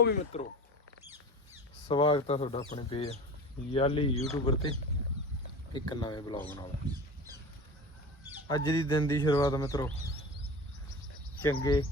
ਲੋ ਵੀ ਮਿੱਤਰੋ। ਸਵਾਗਤ ਆ ਤੁਹਾਡਾ ਆਪਣੇ ਪੇਜ ਯਾਲੀ ਯੂਟਿਊਬਰ ਤੇ ਇੱਕ ਨਵੇਂ ਬਲੌਗ ਨਾਲ। ਅੱਜ ਦੀ ਦਿਨ ਦੀ ਸ਼ੁਰੂਆਤ ਮਿੱਤਰੋ ਚੰਗੇ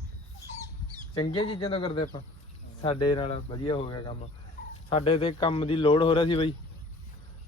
ਚੰਗੀਆਂ ਚੀਜ਼ਾਂ ਤੋਂ ਕਰਦੇ ਆਪਾਂ। ਸਾਡੇ ਨਾਲ ਵਧੀਆ ਹੋ ਗਿਆ ਕੰਮ। ਸਾਡੇ ਤੇ ਕੰਮ ਦੀ ਲੋਡ ਹੋ ਰਿਹਾ ਸੀ ਬਈ।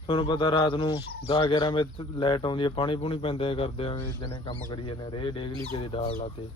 ਤੁਹਾਨੂੰ ਪਤਾ ਰਾਤ ਨੂੰ 10 11 ਵਜੇ ਲਾਈਟ ਆਉਂਦੀ ਹੈ ਪਾਣੀ ਪੂਣੀ ਪੈਂਦੇ ਕਰਦੇ ਆ ਜਿਹਨੇ ਕੰਮ ਕਰੀ ਜਾਂਦੇ ਆ, ਰੇਹ ਡੇਗਲੀ ਕਿਤੇ ਡਾਲ ਲਾਤੇ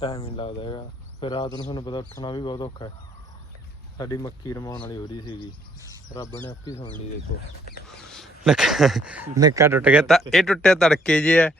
ਟਾਈਮ ਨਹੀਂ ਲੱਗਦਾ ਹੈਗਾ। ਫਿਰ ਰਾਤ ਨੂੰ ਤੁਹਾਨੂੰ ਪਤਾ ਉੱਠਣਾ ਵੀ ਬਹੁਤ ਔਖਾ ਹੈ। ਸਾਡੀ ਮੱਕੀ ਰਮਾਉਣ ਵਾਲੀ ਹੋ ਰਹੀ ਸੀਗੀ। ਰੱਬ ਨੇ ਆਪੀ ਸੁਣ ਲਈ ਦੇਖੋ। ਨੱਕਾ ਨੱਕਾ ਟੁੱਟ ਗਿਆ ਤਾਂ ਇਹ ਟੁੱਟਿਆ ਤੜਕੇ ਜੇ ਹੈ।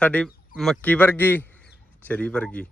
ਸਾਡੀ ਮੱਕੀ ਵਰਗੀ ਚਰੀ ਵਰਗੀ।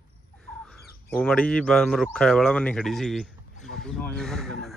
ਉਹ ਮੜੀ ਜੀ ਮਰੁੱਖਾ ਵਾਲਾ ਮੰਨੀ ਖੜੀ ਸੀਗੀ। ਬੱਬੂ ਨੂੰ ਆਏ ਫਿਰ ਕਰਨਾ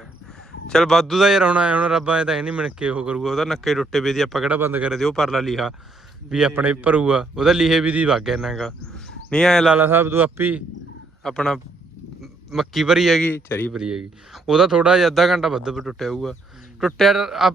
ਚਲ ਬਾਦੂ ਦਾ ਯਾਰ ਹੁਣ ਆਇਆ ਹੁਣ ਰੱਬਾਂ ਇਹ ਤਾਂ ਇਹ ਨਹੀਂ ਮਿਣ ਕੇ ਉਹ ਕਰੂਗਾ। ਉਹਦਾ ਨੱਕੇ ਟੁੱਟੇ ਵੇ ਦੀ ਆਪਾਂ ਕਿਹੜਾ ਬੰਦ ਕਰੇ ਤੇ ਉਹ ਪਰਲਾ ਲਿਖਾ ਵੀ ਆਪਣੇ ਭਰੂਗਾ ਉਹਦਾ ਲਿਖੇ ਵੀ ਦੀ ਵਗ ਇੰਨਾਗਾ ਨਹੀਂ ਆਏ ਲਾਲਾ ਸਾਹਿਬ ਤੂੰ ਆਪੀ ਆਪਣਾ ਮੱਕੀ ਭਰੀ ਹੈਗੀ ਚਰੀ ਭਰੀ ਹੈਗੀ। ਉਹਦਾ ਥੋੜਾ ਜਿਹਾ ਅੱਧਾ ਘੰਟਾ ਵੱਧ ਟੁੱਟਿਆ ਹੋਊਗਾ। ਟੁੱਟਿਆ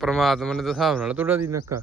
ਪ੍ਰਮਾਤਮਾ ਨੇ ਤਾਂ ਹਿਸਾਬ ਨਾਲ ਤੁਹਾਡਾ ਦੀ ਨੱਕਾ।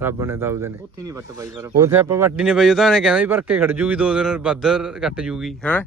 ਰੱਬ ਨੇ ਦਬਦੇ ਨੇ। ਉੱਥੇ ਨਹੀਂ ਵੱਟ ਪਾਈ ਪਰ ਉਥੇ ਆਪਾਂ ਵੱਡੀ ਨੇ ਬਈ ਉਹਦਾ ਨੇ ਕਹਿੰਦਾ ਵੀ ਭਰ ਕੇ ਖੜ ਜੂਗੀ ਦੋ ਦਿਨ ਵੱਧ ਕੱਟ ਜੂਗੀ ਹੈ।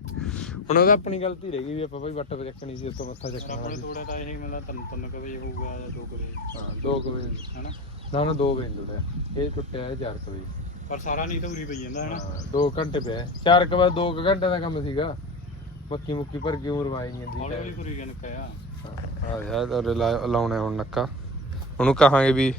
ਹੁਣ ਉਹਦਾ ਆਪਣੀ ਗਲਤੀ ਰਹਿ ਗਈ ਵੀ ਆਪਾਂ ਬਈ ਵੱਟ ਚੱਕਣੀ ਸੀ ਉਤੋਂ ਮੱਥਾ ਚੱਕਣਾ ਆਪਣੇ ਥੋੜਾ ਤਾਂ ਇਹ ਮਤਲਬ ਤਿੰਨ ਤਿੰਨ ਕੁ ਵਜੇ ਹੋਊਗਾ ਜਾਂ ਦੋ ਕੁ ਵਜੇ। ਹਾਂ ਦੋ ਕੁ ਵਜੇ। ਹਨਾ? ਨਾ ਨਾ ਦੋ ਵਜੇ ਟੁੱਟਿਆ ਇਹ ਟੁੱਟਿਆ ਹੈ 4 ਵਜੇ। ਪਰ ਸਾਰਾ ਨਹੀਂ ਤਾਂ ਉਰੀ ਪਈ ਜਾਂਦਾ ਹਨਾ? ਹਾਂ, ਦੋ ਘੰਟੇ ਪਿਆ। 4 ਕੁ ਬਾਅਦ 2 ਘੰਟੇ ਦਾ ਕੰਮ ਸੀਗਾ। ਮੱਕੀ ਮੁੱਕੀ ਭਰ ਕੇ ਉਰਵਾਈ ਜਾਂਦੀ ਹੌਲੀ ਹੌਲੀ ਤੁਰੀ ਗਿਆ ਨਿੱਕਾ ਆ। ਯਾਰ ਲਾਉਣੇ ਹੁਣ ਨੱਕਾ। ਉਹਨੂੰ ਕਹਾਂਗੇ ਵੀ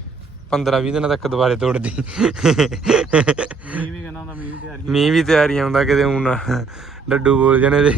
15 20 ਦਿਨਾਂ ਤੱਕ ਦੁਬਾਰੇ ਤੋੜਦੀ। ਮੀਂਹ ਵੀ ਕਹਿੰਦਾ ਹੁੰਦਾ ਮੀਂਹ ਦੀ ਤਿਆਰੀ ਮੀਂਹ ਵੀ ਤਿਆਰੀ ਆਉਂਦਾ ਕਿਤੇ ਹੁਣ। ਨਾ ਡੱਡੂ ਬੋਲ ਜਾਣੇ ਦੇ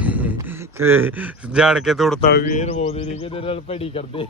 ਕਿਤੇ ਜਾਣ ਕੇ ਤੋੜਤਾ ਵੀ ਇਹ ਰਵਾਉਂਦੇ ਨਹੀਂ ਕਿਤੇ ਨਾਲ ਭੜੀ ਕਰਦੇ।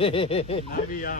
ਨਾ ਵੀ ਆ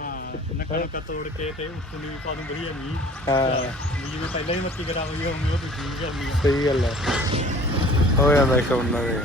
ਨੱਕਾ ਨੱਕਾ ਤੋੜ ਕੇ ਤੇ ਉੱਤੋਂ ਨੂੰ ਪਾ ਨੂੰ ਵਧੀਆ ਮੀਂਹ ਹਾਂ। ਮੀਂਹ ਜਿਵੇਂ ਪਹਿਲਾਂ ਹੀ ਮੱਕੀ ਕਰਾ ਹੋਈ ਹੋਣੀ ਉਹ ਦੂਜੀ ਵੀ ਕਰਨੀ ਆ। ਸਹੀ ਗੱਲ ਹੈ ਹੋ ਜਾਂਦਾ ਇੱਕ ਬੰਦਾ ਦੇ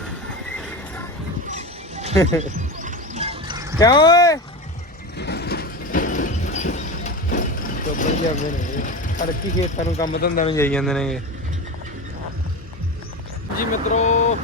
ਕਿਉਂ ਓਏ? ਕੱਪੜੇ ਜਾਂਦੇ ਨੇ। ਅੜਕੀ ਖੇਤਾਂ ਨੂੰ ਕੰਮ ਧੰਦਾ ਨੂੰ ਜਾਈ ਜਾਂਦੇ ਨੇਗੇ। ਜੀ ਮਿੱਤਰੋ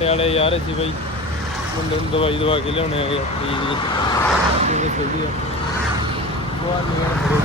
ਪਟਿਆਲੇ ਯਾਰ ਅਸੀਂ ਬਈ। ਮੁੰਡੇ ਨੂੰ ਦਵਾਈ ਦਵਾ ਕੇ ਲਿਆਉਣੇ ਆਏ ਆਪਣੀ ਜੀ ਇਹ ਖੋਲੀ ਆ ਉਹ ਆ ਖੜੇ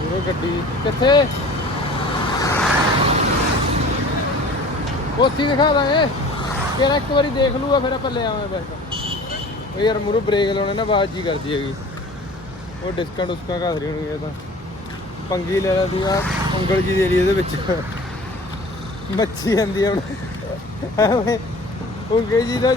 ਪੂਰਾ ਗੱਡੀ। ਕਿੱਥੇ? ਉੱਥੇ ਦਿਖਾ ਦਾਂਗੇ। ਯਾਰ ਇੱਕ ਵਾਰੀ ਦੇਖ ਲੂਗਾ ਫਿਰ ਆਪਾਂ ਲੈ ਆਵਾਂਗੇ ਬਸ ਉਹ ਯਾਰ ਮੂਰੂ ਬ੍ਰੇਕ ਲਾਉਣੇ ਨਾ ਆਵਾਜ਼ ਜੀ ਕਰਦੀ ਹੈਗੀ। ਉਹ ਡਿਸਕਾਂ ਡੁਸਕਾਂ ਘਸ ਰਹੀ ਹੋਣੀ ਇਹ ਤਾਂ। ਪੰਗੀ ਲੈ ਲੈਂਦੀ ਆ ਉਂਗਲ ਜੀ ਦੇ ਰਹੀ ਇਹਦੇ ਵਿੱਚ। ਮੱਛੀ ਜਾਂਦੀ ਆ ਹੁਣ। ਐਵੇਂ ਜੀ ਦਾ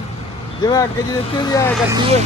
ਜਿਵੇਂ ਅੱਗੇ ਜੀ ਦਿੱਤੀ ਹੁੰਦੀ ਆ ਕਰਦੀ ਓਏ।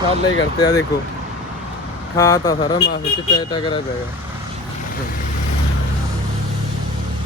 ਸਾਲੇ ਕਰਤੇ ਆ ਦੇਖੋ। ਖਾ ਸਾਰਾ ਮਾਸ ਚਿੱਟਾ ਚਿੱਟਾ ਕਰਿਆ ਪਿਆ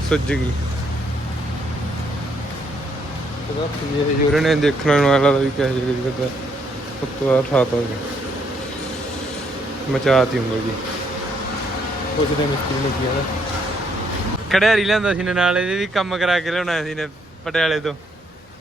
ਸੁੱਜ ਗਈ। ਉਹਦਾ ਇਹ ਜੋਰੇ ਨੇ ਦੇਖਣ ਨੂੰ ਵਾਲਾ ਵੀ ਕਹਿ ਜਿਹੜੇ ਕਰਦਾ ਉੱਤੋਂ ਆ ਠਾਤਾ ਮਚਾਤੀ ਉਂਗਲ ਜੀ। ਉਸ ਦੇ ਮਿਸਤਰੀ ਨੇ ਕੀ ਨਾ ਲਿਆਂਦਾ ਸੀ ਨੇ ਨਾਲ, ਇਹਦੇ ਵੀ ਕੰਮ ਕਰਾ ਕੇ ਲਿਆਉਣਾ ਸੀ ਨੇ ਪਟਿਆਲੇ ਤੋਂ।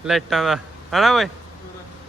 ਲਾਈਟਾਂ ਦਾ। ਹਨਾ ਓਏ?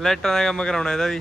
ਲਾਈਟਾਂ ਦਾ ਕੰਮ ਕਰਾਉਣਾ ਇਹਦਾ ਵੀ।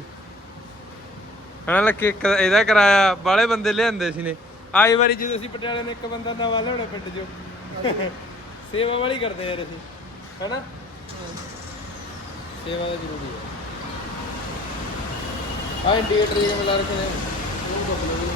ਹਨਾ ਲੱਕੇ, ਇੱਕ ਇਹਦਾ ਕਰਾਇਆ ਬਾਲੇ ਬੰਦੇ ਲਿਆਂਦੇ ਸੀ ਨੇ। ਆਈ ਵਾਰੀ ਜਦੋਂ ਅਸੀਂ ਪਟਿਆਲੇ ਨੇ ਇੱਕ ਬੰਦਾ ਨਵਾਂ ਲਿਆਉਣਾ ਪਿੰਡ ਚੋਂ। ਸੇਵਾ ਵਾਲੀ ਕਰਦੇ ਯਾਰ ਅਸੀਂ। ਹਨਾ? ਸੇਵਾ ਦਾ ਜ਼ਰੂਰੀ ਹੈ ਆ ਇੰਡੀਕੇਟਰ ਜਿਹਾ ਮਿਲਾ ਰੱਖੇ ਨੇ? ਉਹ ਬਦਲੋ ਜੀ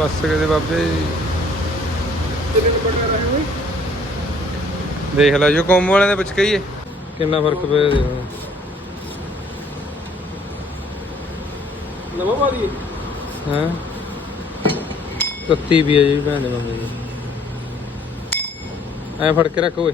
ਬਸ ਕਦੇ ਬਾਬੇ ਦੇਖ ਲੈ ਜੋ ਕੋਮ ਵਾਲਿਆਂ ਦੇ ਵਿੱਚ ਕਹੀਏ ਕਿੰਨਾ ਫ਼ਰਕ ਪਿਆ ਦੇਖ ਨਵਾਂ ਦਈਏ ਹਾਂ। ਤੱਤੀ ਵੀ ਹੈ ਜੀ ਭੈਣ ਦੇ ਮੰਮੀ ਦੀ। ਐ ਫੜ ਕੇ ਰੱਖ ਓਏ।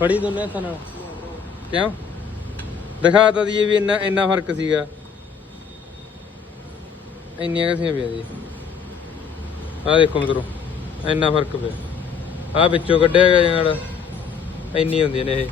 ਫੜੀ ਦੋਨੇ ਹੱਥਾਂ ਨਾਲ। ਕਿਉਂ? ਦਿਖਾ ਤਾ ਦਈਏ ਵੀ ਇੰਨਾ ਇੰਨਾ ਫ਼ਰਕ ਸੀਗਾ। ਇੰਨੀਆਂ ਕਸੀਆਂ ਪਿਆ ਜੀ ਆਹ ਦੇਖੋ ਮਿੱਤਰੋ ਇੰਨਾ ਫ਼ਰਕ ਪਿਆ। ਆਹ ਵਿੱਚੋਂ ਕੱਢਿਆ ਗਿਆ ਜਨਾਲ ਇੰਨੀ ਹੁੰਦੀਆਂ ਨੇ ਇਹ।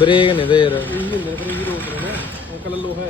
ਬ੍ਰੇਕ ਨੇ ਤੇ ਯਾਰ। ਇਹ ਹਿੰਦੇ ਪਰ ਇਹ ਰੋਕ ਰਹੇ ਨਾ ਉਹ ਕੱਲ ਲੋਹਾ ਹੈ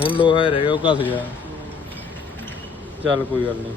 ਹੁਣ ਲੋਹਾ ਹੀ ਰਹਿ ਗਿਆ ਉਹ ਘਸ ਗਿਆ। ਚੱਲ ਕੋਈ ਗੱਲ ਨਹੀਂ।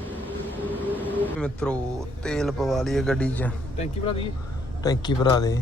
ਮਿੱਤਰੋ ਤੇਲ ਪਵਾ ਲਈਏ ਗੱਡੀ 'ਚ। ਟੈਂਕੀ ਭਰਾ ਦਈਏ ਟੈਂਕੀ ਭਰਾ ਦੇ।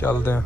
ਚੱਲਦੇ ਆ।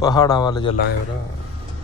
ਪਹਾੜਾਂ ਵੱਲ ਚੱਲਾਂ ਯਾਰ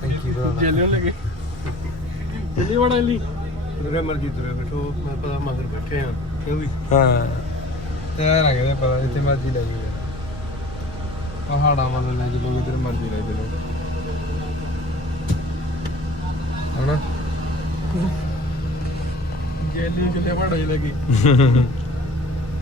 ਟੈਂਕੀ ਭਰਾ। ਜੇਲੇ ਲੱਗੇ। ਜੇਲੇ ਵੜਾ ਲਈ। ਮੇਰੇ ਮਰਜ਼ੀ ਤੇ ਬੈਠੋ ਮੈਂ ਪਤਾ ਮਗਰ ਬੈਠੇ ਆ। ਕਿਉਂ ਵੀ? ਹਾਂ। ਤੇ ਆ ਲੱਗਦਾ ਪਤਾ ਜਿੱਥੇ ਮਰਜ਼ੀ ਲੈ ਜਾਓ ਪਹਾੜਾਂ ਵੱਲ ਲੈ ਜਾਓ ਜਿੱਧਰ ਮਰਜ਼ੀ ਲੈ ਜਾਓ ਹਣਾ ਜੇਲੇ ਜੇਲੇ ਵੜਾ ਹੀ ਲੱਗੀ?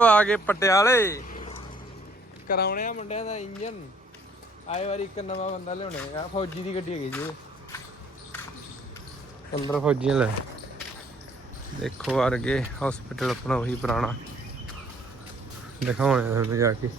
ਆ ਕੇ ਪਟਿਆਲੇ। ਕਰਾਉਣੇ ਆ ਮੁੰਡਿਆਂ ਦਾ ਇੰਜਨ। ਆਏ ਵਾਰੀ ਇੱਕ ਨਵਾਂ ਬੰਦਾ ਲਿਆਉਣੇ ਆ, ਫੌਜੀ ਦੀ ਗੱਡੀ ਹੈਗੀ ਜੀ। ਇਹ। ਅੰਦਰ ਫੌਜੀਆਂ ਲੈ। ਦੇਖੋ ਅਰਗੇ ਗਏ ਹਸਪੀਟਲ ਆਪਣਾ ਉਹੀ ਪੁਰਾਣਾ। ਦਿਖਾਉਣੇ ਤੁਹਾਨੂੰ ਜਾ ਕੇ।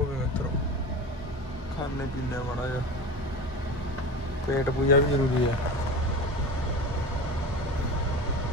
ਉਹ ਵੀ ਮਿੱਤਰੋ, ਖਾਣੇ ਪੀਣੇ ਮਾੜਾ ਜਿਹਾ। ਪੇਟ ਪੂਜਾ ਵੀ ਜ਼ਰੂਰੀ ਹੈ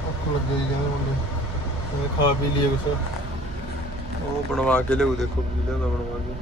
ਅੱਖ ਲੱਗੇ ਜੀ ਮੁੰਡੇ। ਇਹ ਖਾ ਪੀ ਲਈਏ ਕੁਛ। ਉਹ ਬਣਵਾ ਕੇ ਲਿਆਉ, ਦੇਖੋ ਕੀ ਲਿਆਉਂਦਾ ਬਣਵਾ ਕੇ।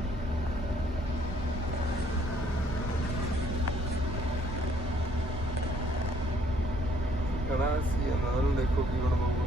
ਕਹਣਾ ਸੀ ਇਹਨਾਂ ਦੇਖੋ ਕੀ ਬਣਵਾਉਂਗਾ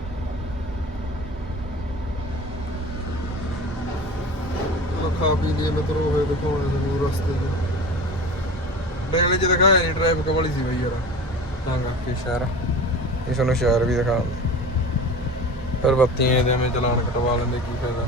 ਚਲੋ ਖਾ ਪੀ ਲਈਏ, ਮਿੱਤਰੋ, ਹੋਏ ਦਿਖਾਉਣੇ ਤੁਹਾਨੂੰ ਰਸਤੇ 'ਚ ਡੇਲੀ ਚ ਦਿਖਾਇਆ ਨਹੀਂ ਟ੍ਰੈਫਿਕ ਵਾਲੀ ਸੀ ਬਈ ਯਾਰ। ਤਾਂ ਕਰਕੇ ਸ਼ਹਿਰ। ਇਹ ਸਾਨੂੰ ਸ਼ਹਿਰ ਵੀ ਦਿਖਾਉਂਦੇ ਫਿਰ ਬੱਤੀਆਂ ਦੇ ਐਵੇਂ ਚਲਾਨ ਕਟਵਾ ਲੈਂਦੇ ਕੀ ਫਾਇਦਾ?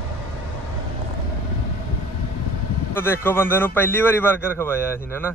ਤਾਂ ਦੇਖੋ ਬੰਦੇ ਨੂੰ ਪਹਿਲੀ ਵਾਰੀ 버ਗਰ ਖਵਾਇਆ ਸੀ ਨਾ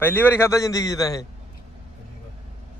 ਪਹਿਲੀ ਵਾਰੀ ਖਾਦਾ ਜ਼ਿੰਦਗੀ 'ਚ ਇਹ?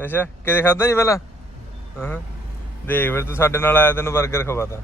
ਅੱਛਾ ਕਿਤੇ ਖਾਦਾ ਨਹੀਂ ਪਹਿਲਾਂ? ਹਾਂ। ਦੇਖ ਫਿਰ ਤੂੰ ਸਾਡੇ ਨਾਲ ਆਇਆ ਤੈਨੂੰ 버ਗਰ ਖਵਾਤਾ।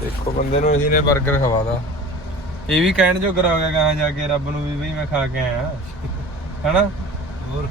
ਦੇਖੋ ਬੰਦੇ ਨੂੰ ਅਸੀਂ ਨੇ 버ਗਰ ਖਵਾਦਾ ਇਹ ਵੀ ਕਹਿਣ ਜੋ ਕਰਾ ਗਿਆ ਕਹਾਂ ਜਾ ਕੇ ਰੱਬ ਨੂੰ ਵੀ ਬਈ ਮੈਂ ਖਾ ਕੇ ਆਇਆ। ਹੈਨਾ? ਹੋਰ?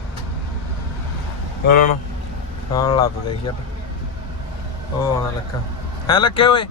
ਹੋਰ ਨਾ ਖਾਣ ਲੱਤ ਦੇਖ ਯਾਰ ਉਹ ਆਉਣਾ ਲੱਖਾ ਹੈ ਲੱਕੇ ਓਏ?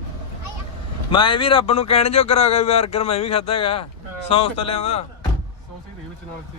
ਮੈਂ ਵੀ ਰੱਬ ਨੂੰ ਕਹਿਣ ਜੋ ਕਰਾ ਗਿਆ ਵੀ 버ਗਰ ਮੈਂ ਵੀ ਖਾਦਾ ਹੈਗਾ। ਸੌਸ ਤਾਂ ਲਿਆਉਂਦਾ। ਸੌਸੀ ਦੇ ਵਿੱਚ ਨਾਲ ਸੀ।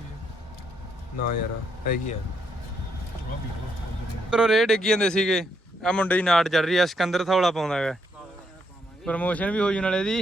ਨਾ ਯਾਰ ਹੈਗੀ ਆ। ਤਰੋ ਰੇ ਡਿੱਗੀ ਜਾਂਦੇ ਸੀਗੇ। ਆ ਮੁੰਡੇ ਦੀ ਨਾੜ ਚੜ ਰਹੀ ਆ ਸਿਕੰਦਰ ਥੌਲਾ ਪਾਉਂਦਾ ਹੈਗਾ। ਪ੍ਰਮੋਸ਼ਨ ਵੀ ਹੋ ਜੂ ਨਾਲੇ ਦੀ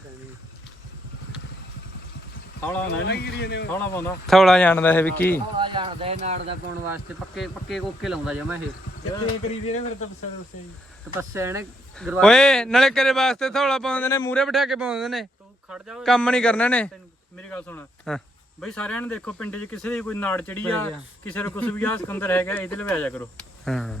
ਹੌਲਾ ਨਾ ਨਾ ਗਿਰੀ ਜਾਂਦੇ ਹੌਲਾ ਪਾਉਂਦਾ। ਥੌਲਾ ਜਾਣਦਾ ਹੈ ਵਿੱਕੀ ਜਾਣਦਾ ਇਹ ਨਾੜ ਦਾ ਪਾਉਣ ਵਾਸਤੇ ਪੱਕੇ ਪੱਕੇ ਕੋਕੇ ਲਾਉਂਦਾ ਜਮਾ ਇਹ। ਕਿੱਥੇ ਕਰੀਦੀ ਨੇ ਮੇਰੇ ਤਾਂ ਪਸੰਦ ਉਸੇ ਤਪੱਸਿਆ ਇਹਨੇ ਗਰਵਾ ਓਏ ਨਾਲੇ ਕਰੇ ਵਾਸਤੇ ਥੌਲਾ ਪਾਉਂਦੇ ਨੇ ਮੂਰੇ ਬਿਠਾ ਕੇ ਪਾਉਂਦੇ ਨੇ। ਤੂੰ ਖੜ ਜਾ ਓਏ, ਕੰਮ ਨਹੀਂ ਕਰਨਾ ਨੇ ਤੈਨੂੰ ਮੇਰੀ ਗੱਲ ਸੁਣ। ਹਾਂ। ਬਈ ਸਾਰਿਆਂ ਨੂੰ ਦੇਖੋ ਪਿੰਡ 'ਚ ਕਿਸੇ ਦੀ ਕੋਈ ਨਾੜ ਚੜੀ ਆ ਕਿਸੇ ਨੂੰ ਕੁਝ ਵੀ ਆ ਸਿਕੰਦਰ ਹੈਗਾ ਇਹਦੇ ਲਈ ਆ ਜਾ ਕਰੋ। ਹਾਂ।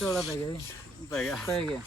ਟੋਲਾ ਪੈ ਗਿਆ ਜੀ। ਪੈ ਗਿਆ। ਪੈ ਗਿਆ।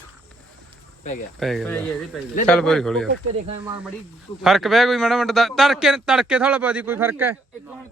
ਪੈ ਗਿਆ। ਪੈ ਗਿਆ। ਇਹ ਇਹਦੇ ਪੈ ਗਿਆ। ਚੱਲ ਬੋਰੀ ਖੋਲ ਯਾਰ ਕੋਕੇ ਦੇਖਾਂ ਮਾਰ ਮੜੀ ਫ਼ਰਕ ਪਿਆ ਕੋਈ ਮਾੜਾ ਮੋਟਾ ਦਾ- ਤੜਕੇ ਤੜਕੇ ਥੌਲਾ ਪਾ ਦੀ ਕੋਈ ਫ਼ਰਕ ਹੈ?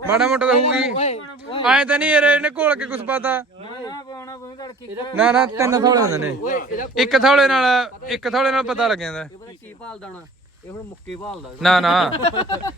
ਮਾੜਾ ਮੋਟਾ ਤਾਂ ਹੋਊਗੀ ਐਂ ਤਾਂ ਨਹੀਂ ਯਾਰ ਇਹਨੇ ਘੋਲ ਕੇ ਕੁਝ ਪਤਾ। ਨਾ ਨਾ ਤਿੰਨ ਥੌਲੇ ਹੁੰਦੇ ਨੇ। ਇੱਕ ਥੌਲੇ ਨਾਲ ਇੱਕ ਥੌਲੇ ਨਾਲ ਪਤਾ ਲੱਗ ਜਾਂਦਾ। ਇਹ ਪਤਾ ਕੀ ਭਾਲਦਾ ਹੁਣ। ਇਹ ਹੁਣ ਮੁੱਕੇ ਭਾਲਦਾ। ਨਾ ਨਾ।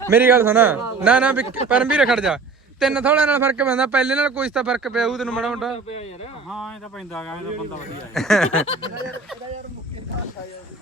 ਮੇਰੀ ਗੱਲ ਸੁਣ। ਨਾ ਨਾ ਵਿੱਕੀ- ਪਰਮਵੀਰ ਖੜ ਜਾ। ਤਿੰਨ ਥੌਲੇ ਨਾਲ ਫ਼ਰਕ ਪੈਂਦਾ। ਪਹਿਲੇ ਨਾਲ ਕੁਝ ਤਾਂ ਫ਼ਰਕ ਪਿਆ ਹੋਊ ਤੈਨੂੰ ਮਾੜਾ ਮੋਟਾ। ਹਾਂ ਇਹ ਤਾਂ ਪੈਂਦਾ ਗਾ ਇਹ ਤਾਂ ਬੰਦਾ ਵਧੀਆ ਹੈ।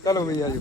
ਚਲੋ ਬਈ ਆਜੋ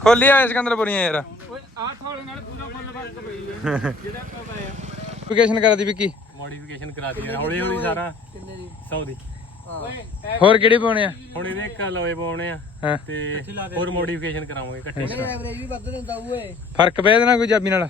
ਖੋਲੀ ਆ ਸਿਕੰਦਰਪੁਰੀਆਂ ਯਾਰ। ਓਏ ਆਹ ਥੋੜੇ ਨਾਲ ਪੂਰਾ ਫੁੱਲ ਵਰਤ ਪਈ ਹੈ ਜਿਹੜਾ ਪਾਇਆ। ਐਪਲੀਕੇਸ਼ਨ ਕਰਾ ਦੀ ਵਿੱਕੀ। ਮੋਡੀਫਿਕੇਸ਼ਨ ਕਰਾ ਦਿੱਤੀ ਹੌਲੀ ਹੌਲੀ ਸਾਰਾ। ਕਿੰਨੇ ਦੀ? 100 ਦੀ। ਹੋਰ ਕਿਹੜੇ ਪਾਉਣੇ ਆ? ਹੁਣ ਇਹਦੇ ਇੱਕ ਲੋਏ ਪਾਉਣੇ ਆ ਤੇ ਹੋਰ ਮੋਡੀਫਿਕੇਸ਼ਨ ਕਰਾਵਾਂਗੇ ਇਕੱਠੇ। ਐਵਰੇਜ ਵੀ ਵੱਧ ਦਿੰਦਾ ਓਏ। ਫ਼ਰਕ ਪਿਆ ਇਹਦੇ ਨਾਲ ਕੋਈ ਜਾਬੀ ਨਾਲ?